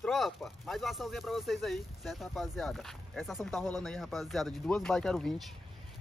Tropa, mais uma açãozinha pra vocês aí, certo, rapaziada? Essa ação tá rolando aí, rapaziada, de duas bike Aro 20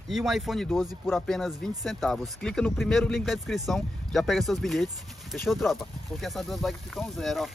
e um iPhone 12 por apenas 20 centavos. Clica no primeiro link da descrição, já pega seus bilhetes. Fechou, tropa? Porque essas duas bikes ficam zero, ó.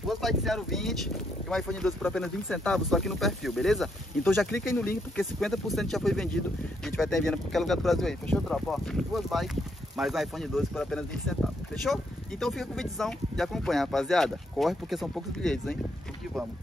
Duas bikes Aro 20 e um iPhone 12 por apenas 20 centavos, só aqui no perfil, beleza? Então já clica aí no link, porque 50% já foi vendido. A gente vai estar enviando pra qualquer lugar do Brasil aí. Fechou, tropa? Ó, duas bikes mais um iPhone 12 por apenas 20 centavos. Fechou? Então fica com o vídeozão e acompanha, rapaziada. Corre porque são poucos bilhetes, hein? Vamos que vamos.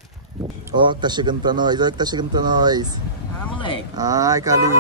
Ó, que tá chegando pra nós, olha que tá chegando pra nós. Ah, moleque. Ai, Calica.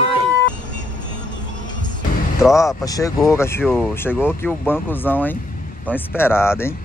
Tropa, chegou, cachorro. Chegou aqui o bancozão, hein? Tão esperado, hein?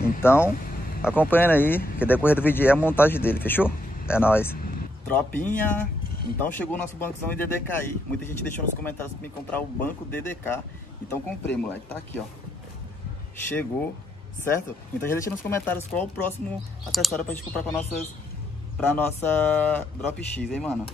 Então, acompanhando aí, que decorrer do vídeo é a montagem dele, fechou? É nóis. Tropinha, então chegou o nosso bancozão em DDK aí. Muita gente deixou nos comentários pra me comprar o banco DDK. Então comprei, moleque. Tá aqui, ó. Chegou, certo? Então já deixa nos comentários qual o próximo acessório pra gente comprar pra, nossas, pra nossa Drop X, hein, mano?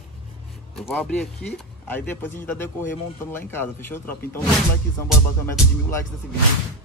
Eu vou abrir aqui, aí depois a gente dá decorrer montando lá em casa, fechou, tropa? Então dá um likezão, bora bater a meta de mil likes nesse vídeo.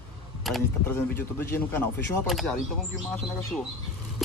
A gente tá trazendo vídeo todo dia no canal, fechou, rapaziada? Então vamos de marcha, né, cachorro?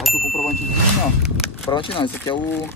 Aqui o comprovantezinho, ó. Comprovante não, esse aqui é o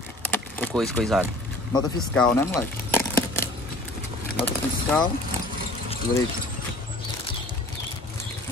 O coisa coisado. nota fiscal, né, moleque? Nota fiscal. Segura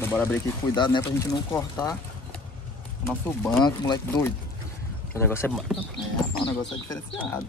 Agora bora abrir aqui, cuidado, né, pra gente não cortar o nosso banco, moleque doido. O negócio é bom. É, rapaz, o negócio é diferenciado.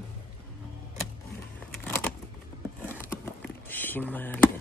Ixi, Maria.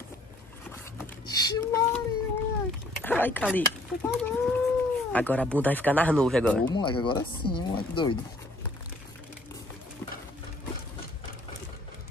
Ximari, moleque. Ai, Cali. Agora a bunda vai ficar nas nuvens agora. Ô, moleque, agora sim, moleque doido.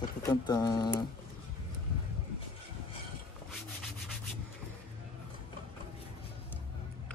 Tá, tá, tá, tá. Ah,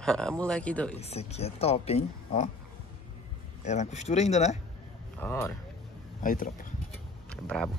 moleque doido. Esse aqui é top, hein? Ó. É na costura ainda, né? Ora, Aí, tropa. é brabo.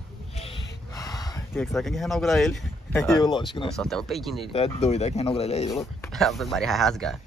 Quem é que será quem quer inaugurar ele? É eu, lógico, né? Só tem um peidinho nele. É doido, é quem inaugurar ele é eu, louco. A Maria vai rasgar.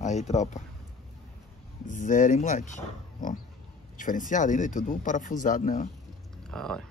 Aí, tropa. Zero, hein, moleque? Ó. Diferenciado ainda, e tudo parafusado, né? Ora,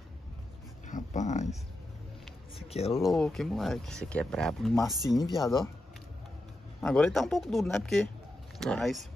Rapaz. Esse aqui é louco, hein, moleque? isso aqui é brabo. Macinho, viado, ó. Agora ele tá um pouco duro, né? Porque. É. Mas.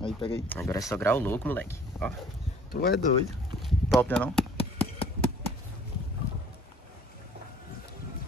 Aí, pega aí. Agora é só grau louco, moleque. Ó. Tu é doido. Top, né não?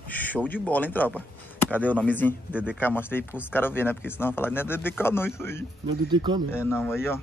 Show de bola, hein, tropa? Cadê o nomezinho? DDK, mostra aí pros caras verem, né? Porque senão vai falar, não é DDK não, isso aí. Não é dedicou, não. É não, aí, ó.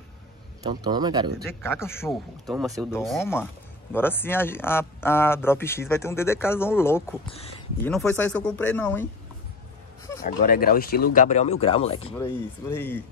Então toma, garoto. DDK, cachorro. Toma seu doce. Toma. Agora sim a, a, a Drop X vai ter um DDKzão louco. E não foi só isso que eu comprei não, hein? Agora é grau estilo Gabriel Mil Grau, moleque. Segura aí, segura aí.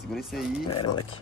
Segura isso aí. É, moleque.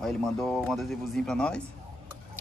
Aí ele mandou um adesivozinho pra nós.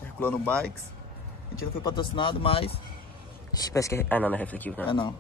Herculano Bikes. A gente não foi patrocinado, mas... Parece que é... Ah, não, não é refletivo, É não.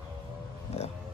não. É.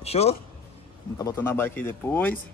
Fechou? Vamos tá botando a bike aí depois.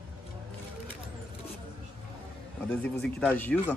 Um adesivozinho aqui da Gils, ó.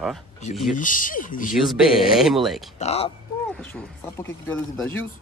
Ó. Gil... Ixi, Gils BR, moleque. Tá, pô, cachorro. Sabe por que que o adesivo da Gils?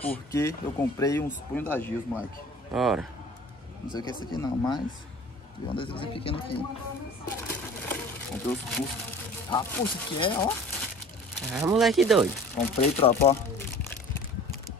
Porque eu comprei uns punhos da Gils, moleque. Ora. Não sei o que é isso aqui não, mas... Veio um adesivozinho pequeno aqui. Comprei os pulsos. Ah, pô, isso aqui é, ó. Ah, moleque doido. Comprei, tropa, ó.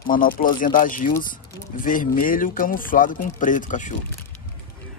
Manoplozinha da Gils. Vermelho camuflado com preto, cachorro.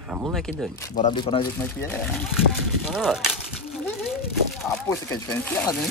Ah, moleque doido. Bora abrir pra nós ver como é que é. Ora. Ah, pô, isso aqui é diferenciado, hein?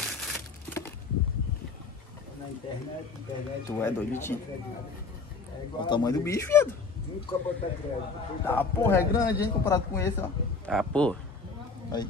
Tu é doido, Vitinho. Olha o tamanho do bicho, viado. Tá, porra, é grande, hein? Comparado com esse, ó. Ah, pô. Aí.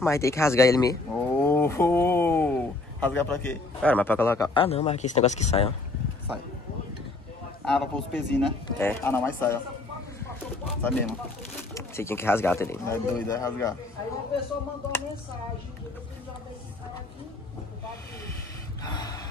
Mas tem que rasgar ele mesmo. Oh, oh. Rasgar pra quê? Cara, mas pra colocar... Ah, não, mas aqui esse negócio que sai, ó. Sai. Ah, pra pôr os pezinhos, né? É. Ah, não, mas sai, ó. Sai mesmo. Você tinha que rasgar, tá ligado? É doido, é rasgar. Aí uma pessoa mandou uma mensagem, que já cara aqui, tá aqui.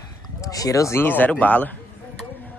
Cheirosinho, zero bala.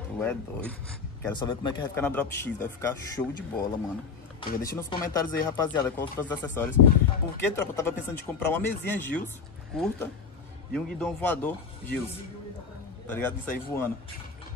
Tu é doido. Quero saber como é que vai ficar na Drop X. Vai ficar show de bola, mano. Deixa nos comentários aí, rapaziada, quais os próximos acessórios. Porque, tropa, eu tava pensando em comprar uma mesinha Gils, curta, e um guidão voador Gils. Tá ligado? Isso aí voando.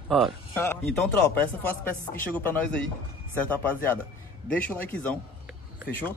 Ora. então, tropa, essas foram as peças que chegou pra nós aí, certo, rapaziada? Deixa o likezão, fechou?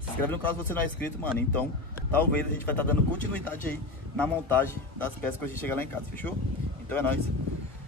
Se inscreve no canal se você não é inscrito, mano. Então, talvez a gente vai estar dando continuidade aí na montagem das peças quando a gente chegar lá em casa, fechou? Então é nóis.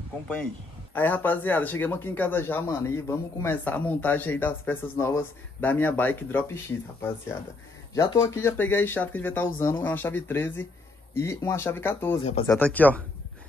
Acompanha aí. Aí, rapaziada, chegamos aqui em casa já, mano, e vamos começar a montagem aí das peças novas da minha bike Drop X, rapaziada. Já tô aqui, já peguei a chave que a gente vai estar tá usando, é uma chave 13 e uma chave 14, rapaziada. Tá aqui, ó.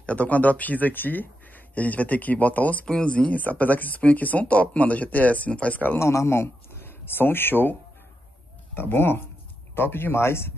Já tô com a Drop X aqui. E a gente vai ter que botar os punhozinhos. Apesar que esses punhos aqui são top, mano, da GTS. Não faz calo não, na mão. São show. Tá bom, ó? Top demais.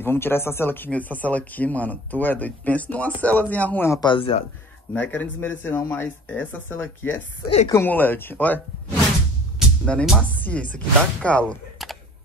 E vamos tirar essa cela aqui, essa cela aqui, mano. Tu é doido. Pensa numa celazinha ruim, rapaziada. Não é querendo desmerecer não, mas essa cela aqui é seca, moleque. Olha. Não é nem macia. Isso aqui dá calo.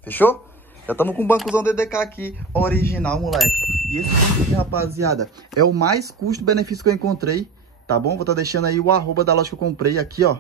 Fechou? Já estamos com o bancozão DDK aqui, original, moleque. E esse banco aqui, rapaziada, é o mais custo-benefício que eu encontrei, tá bom? Vou estar tá deixando aí o arroba da loja que eu comprei aqui, ó.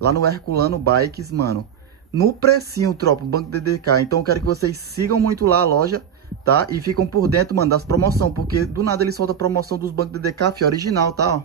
Lá no Herculano Bikes, mano. No precinho, tropa, o banco DDK. Então eu quero que vocês sigam muito lá a loja, tá? E ficam por dentro, mano, das promoções. Porque do nada eles soltam a promoção dos bancos DDK, fi, original, tá? Ó.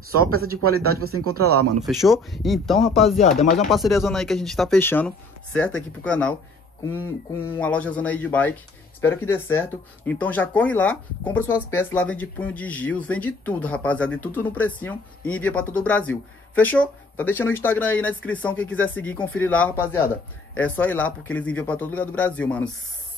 Só peça de qualidade você encontra lá, mano. Fechou? Então, rapaziada, é mais uma parceria zona aí que a gente tá fechando, certo? Aqui pro canal com, com a loja Zona aí de bike. Espero que dê certo. Então já corre lá, compra suas peças. Lá vende punho de gios, vende tudo, rapaziada. E tudo no precinho e envia para todo o Brasil. Fechou? Tá deixando o Instagram aí na descrição. Quem quiser seguir, conferir lá, rapaziada. É só ir lá, porque eles enviam para todo lugar do Brasil, mano.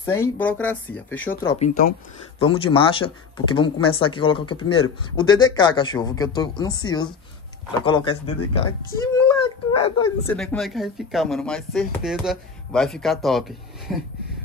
Sem burocracia. Fechou, tropa? Então, vamos de marcha, porque vamos começar aqui colocar o que primeiro? O DDK, cachorro, que eu tô ansioso pra colocar esse DDK aqui, moleque. Tu é. Não sei nem como é que vai ficar, mano. Mas certeza Vai ficar top.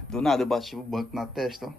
Do nada eu bati o banco na testa, ó.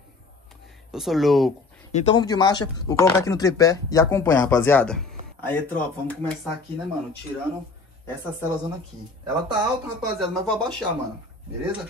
Eu sou louco. Então vamos de marcha. Vou colocar aqui no tripé e acompanha, rapaziada. Aí, tropa, vamos começar aqui, né, mano? Tirando essa zona aqui. Ela tá alta, rapaziada, mas vou abaixar, mano. Beleza?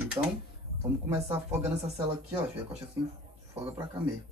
Então, vamos começar afogando essa cela aqui, ó. Chega, coxa assim, foga pra cá mesmo.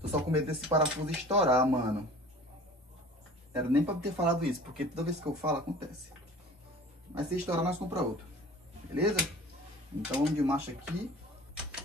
Tô só com medo desse parafuso estourar, mano. Era nem pra ter falado isso, porque toda vez que eu falo, acontece. Mas se estourar, nós compramos outro beleza? Então vamos de marcha aqui.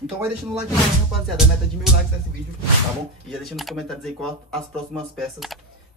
Então vai deixando o like aí, rapaziada. A meta de mil likes nesse vídeo, tá bom? E já deixa nos comentários aí qual as próximas peças.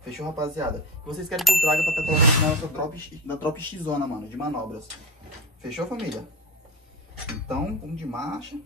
Fechou, rapaziada? Que vocês querem que eu traga pra estar colocando na nossa drop, na drop X-Zona, mano, de manobras. Fechou, família? Então, vamos de marcha.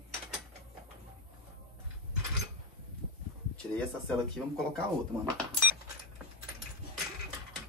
Tirei essa cela aqui, vamos colocar outra, mano.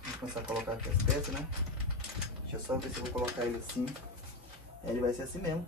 Vamos começar a colocar aqui as peças, né? Deixa eu só ver se eu vou colocar ele assim. Ele vai ser assim mesmo.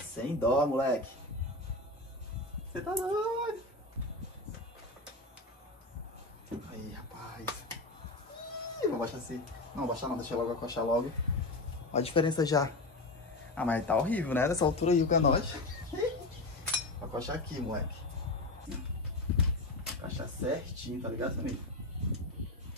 Sem dó, moleque. Você tá doido. Aí, rapaz. Ih, vou baixar assim. Não, baixar não, deixa logo acochar logo. Olha a diferença já. Ah, mas tá horrível, né? Dessa altura aí o canote. Vou acochar aqui, moleque. Acochar certinho, tá ligado, amigo?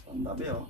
Vamos dar B.O.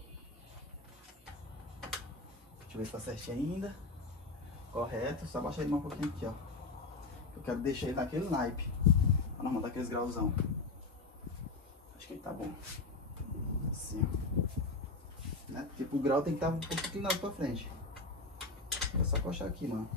Deixa eu ver se tá certinho ainda. Correto. Só baixar ele mais um pouquinho aqui, ó. Eu quero deixar ele naquele naipe. Pra não mandar aqueles grauzão. Acho que ele tá bom. Assim, ó. Né? Porque pro grau tem que estar tá um pouco inclinado pra frente. É só coxar aqui, mano.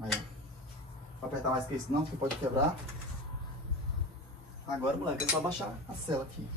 Aí, ó. Vou apertar mais que isso não, porque pode quebrar. Agora, moleque, é só baixar a cela aqui.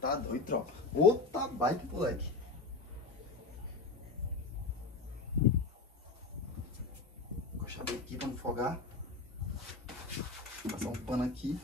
Tá doido, tropa. Outra bike, moleque. Puxar bem aqui pra não fogar. Passar um pano aqui.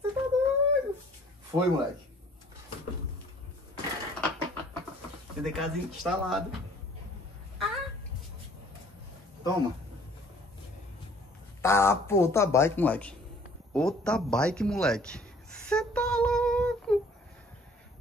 Você tá doido? Foi, moleque. TDKzinho instalado. Ah. Toma. Tá, pô, outra bike, moleque. Outra bike, moleque. Você tá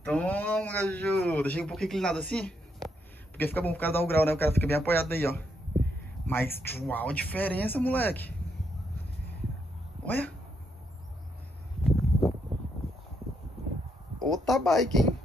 Toma, Gaju. Deixei um pouquinho inclinado assim. Porque fica bom pro cara dar o grau, né? O cara fica bem apoiado aí, ó. Mas, uau, a diferença, moleque. Olha. Outra bike, hein?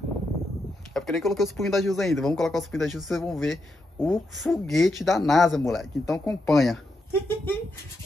É porque nem coloquei os punhos da Gilza ainda. Vamos colocar os punhos da Gilza, vocês vão ver o foguete da NASA, moleque. Então acompanha.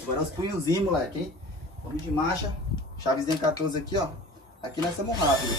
Agora os punhozinhos, moleque, hein? Vamos de marcha. Chavezinha 14 aqui, ó. Aqui nós estamos rápido.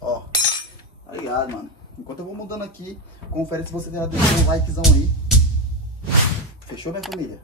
Ó, tá ligado, mano. Enquanto eu vou mudando aqui, confere se você já deixou um likezão aí. Fechou, minha família?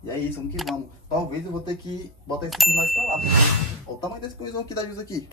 E é isso, vamos que vamos. Talvez eu vou ter que botar esse punho mais pra lá. Porque... Olha o tamanho desse punhozão aqui da Jus aqui.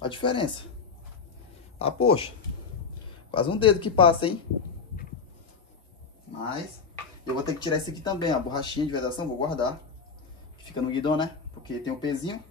A diferença. Ah, poxa. Quase um dedo que passa, hein? Mas eu vou ter que tirar esse aqui também, a borrachinha de vedação, vou guardar. Fica no guidão, né? Porque tem o um pezinho.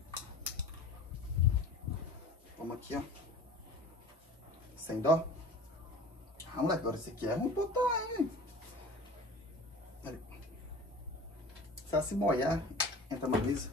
Vamos aqui, ó. Sem dó. Ah, moleque, agora esse aqui é ruim botar, hein? Ela se molhar, entra mais lisa.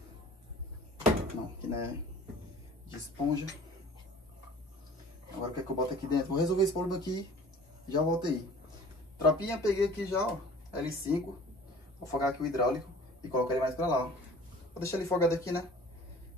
Não, aqui não é de esponja. Agora o que, é que eu boto aqui dentro? Vou resolver esse problema aqui já volto aí. Tropinha, peguei aqui já, ó, L5. Vou afogar aqui o hidráulico e colocar ele mais pra lá, ó. Vou deixar ele folgado aqui, né?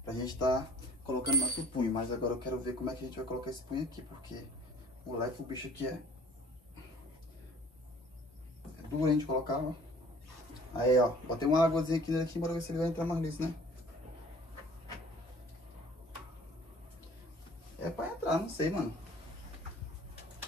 Pra gente tá colocando nosso punho. Mas agora eu quero ver como é que a gente vai colocar esse punho aqui, porque, moleque, o bicho aqui é... É duro, hein, de colocar, ó. Aí, ó, botei uma águazinha aqui nele aqui, bora ver se ele vai entrar mais liso, né? É pra entrar, não sei, mano.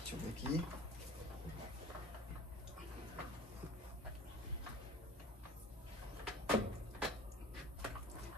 Deixa eu ver aqui.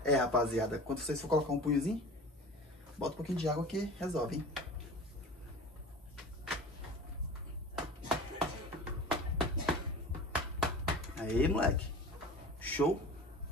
É, rapaziada, quando vocês for colocar um punhozinho, bota um pouquinho de água que resolve, hein? Aí, moleque. Show.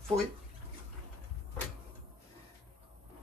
Foi.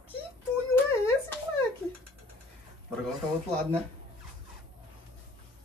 Que punho é esse, moleque? Bora colocar o outro lado, né?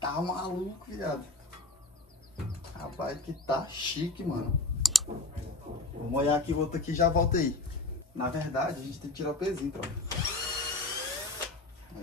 Tá maluco, viado. Rapaz, que tá chique, mano. Vou molhar aqui o outro aqui e já volta aí. Na verdade, a gente tem que tirar o pezinho, tropa.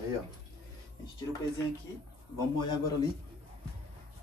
Aí, ó. A gente tira o pezinho aqui. Vamos molhar agora ali.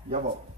Já volto.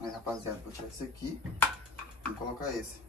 Aí, rapaziada, vou tirar esse aqui e colocar esse.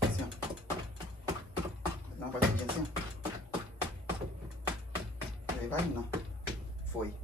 Assim, ó. Dá uma assim, ó. Aí vai indo, ó. Foi.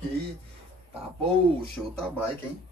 E tá, pô, show tá bike, hein?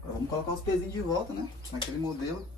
Agora vamos colocar os pezinhos de volta, né? Naquele modelo.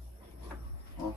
Ó.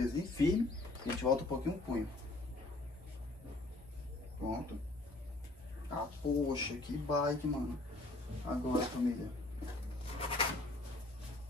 pezinho firme, a gente volta um pouquinho o punho. Pronto. Ah, poxa, que bike, mano. Agora, família.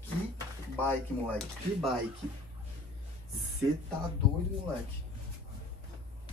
Que bike, moleque. Que bike. Você tá doido, moleque.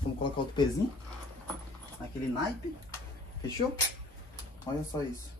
Vamos colocar outro pezinho. Naquele naipe. Fechou? Olha só isso.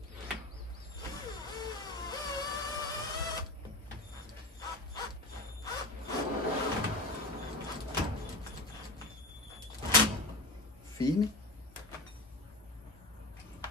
Firme.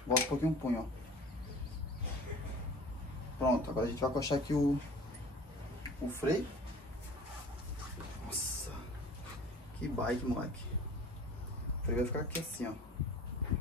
Um pouquinho o punho, ó. Pronto, agora a gente vai acochar aqui o, o freio. Nossa, que bike, moleque. O freio vai ficar aqui assim, ó.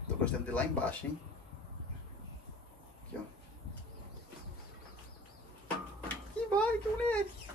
Tô gostando de lá embaixo, hein. Aqui, ó. Que bike, moleque.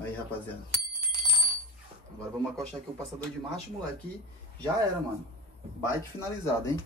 Aí, rapaziada. Agora vamos acochar aqui o passador de marcha, moleque. Já era, mano. Bike finalizada, hein?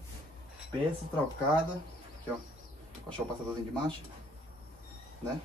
Peça trocada. Aqui, ó. Acochar o passadorzinho de marcha. Né?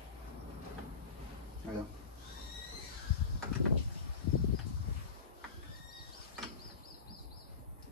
Aí, ó.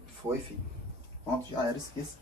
Foi, filho. Pronto, já era, esqueça.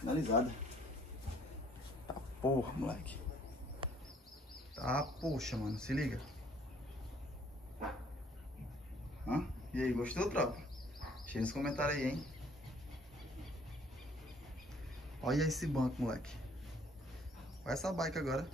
Finalizada. Tá porra, moleque. Tá, poxa, mano. Se liga. E aí, gostou, tropa? Deixa nos comentários aí, hein? Olha esse banco, moleque. Olha essa bike agora.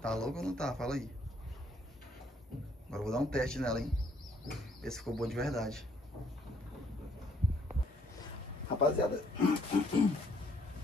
Tá louco ou não tá? Fala aí. Agora eu vou dar um teste nela, hein? Ver se ficou boa de verdade. Rapaziada.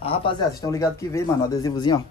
Ah, rapaziada, vocês estão ligados que veio, mano, adesivozinho,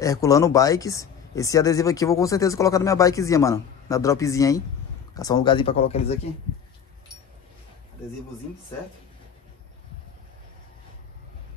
ó. Herculano Bikes. Esse adesivo aqui eu vou com certeza colocar na minha bikezinha, mano. Na dropzinha, hein? Caçar um lugarzinho pra colocar eles aqui. Adesivozinho, certo?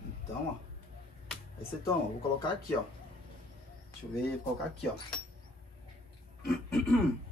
Então, ó. Aí você toma, vou colocar aqui, ó. Deixa eu ver, vou colocar aqui, ó.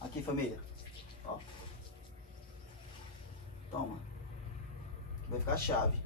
Aqui, família. Ó. Toma. Aqui vai ficar a chave.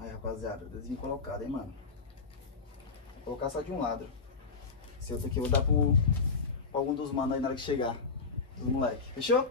Aí, rapaziada, adesivo colocado, hein, mano. Vou colocar só de um lado. Esse outro aqui eu vou dar pro, pro algum dos manos aí na hora que chegar. Dos moleque. Fechou?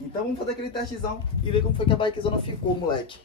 Então vamos fazer aquele testezão e ver como foi que a bikezona ficou, moleque.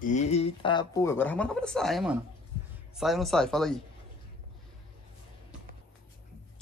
Eita, pô, agora a manobra sai, mano. Sai ou não sai? Fala aí.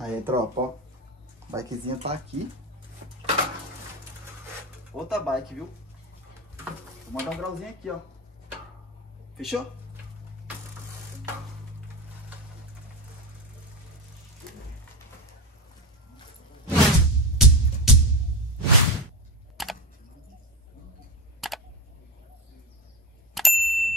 Aí, tropa, ó. A bikezinha tá aqui. Outra bike, viu? Vou mandar um grauzinho aqui, ó. Fechou?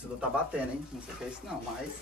Tecido tá batendo, hein? Não sei o que é isso não, mas...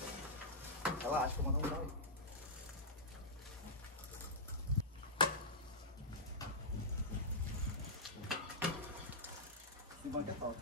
Relaxa, vou mandar um grau aí. Esse banco é top.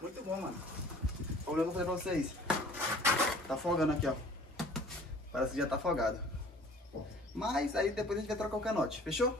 Muito bom, mano. Olha o que eu falei pra vocês. Tá afogando aqui, ó. Parece que já tá afogado. Mas aí depois a gente vai trocar o canote, fechou?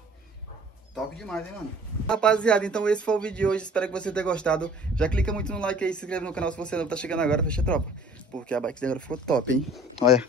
Top demais, hein, mano? Rapaziada, então esse foi o vídeo de hoje. Espero que você tenha gostado. Já clica muito no like aí, se inscreve no canal se você não tá chegando agora. Fecha tropa. Porque a bike agora ficou top, hein? Olha.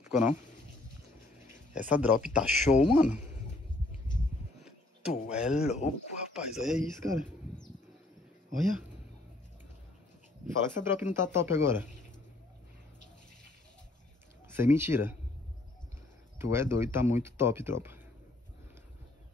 Ficou não? Essa drop tá show, mano. Tu é louco, rapaz. Olha isso, cara. Olha. Fala que essa drop não tá top agora. Sem mentira. Tu é doido, tá muito top, tropa.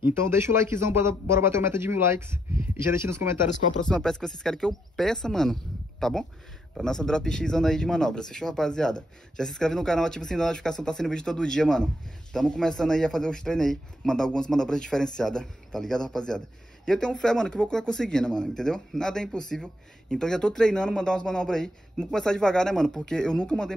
Então deixa o likezão, bora, bora bater uma meta de mil likes. E já deixa nos comentários qual a próxima peça que vocês querem que eu peça, mano. Tá bom? Pra nossa drop X aí de manobras. Fechou, rapaziada? Já se inscreve no canal, ativa o sininho da notificação, tá sendo vídeo todo dia, mano. Tamo começando aí a fazer os treinos aí. Mandar algumas manobras diferenciadas. Tá ligado, rapaziada? E eu tenho fé, mano, que eu vou conseguindo, mano, entendeu? Nada é impossível. Então já tô treinando, mandar umas manobras aí. Vamos começar devagar, né, mano? Porque eu nunca mandei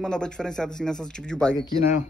manobra diferenciada assim nessa tipo de bike aqui, né?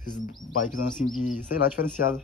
Esses bikes assim de, sei lá, diferenciado.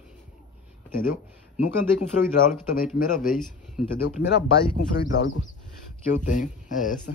Entendeu? Nunca andei com freio hidráulico também, primeira vez. Entendeu? Primeira bike com freio hidráulico que eu tenho é essa.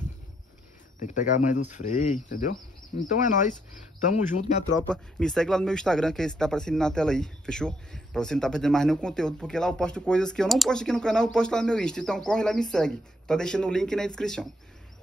Tem que pegar a manha dos freios, entendeu? Então é nóis. Tamo junto, minha tropa. Me segue lá no meu Instagram, que é esse que tá aparecendo na tela aí. Fechou? Pra você não tá perdendo mais nenhum conteúdo. Porque lá eu posto coisas que eu não posto aqui no canal, eu posto lá no meu Insta. Então corre lá e me segue. Tá deixando o link na descrição.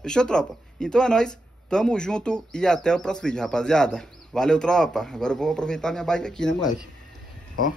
Fechou, tropa? Então é nóis. Tamo junto e até o próximo vídeo, rapaziada. Valeu, tropa. Agora eu vou aproveitar minha bike aqui, né, moleque? Ó.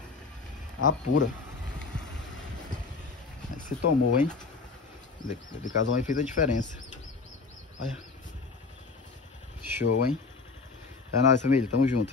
A pura. Aí se tomou, hein? De casa aí fez a diferença. Olha. Show, hein? É nóis, família. Tamo junto.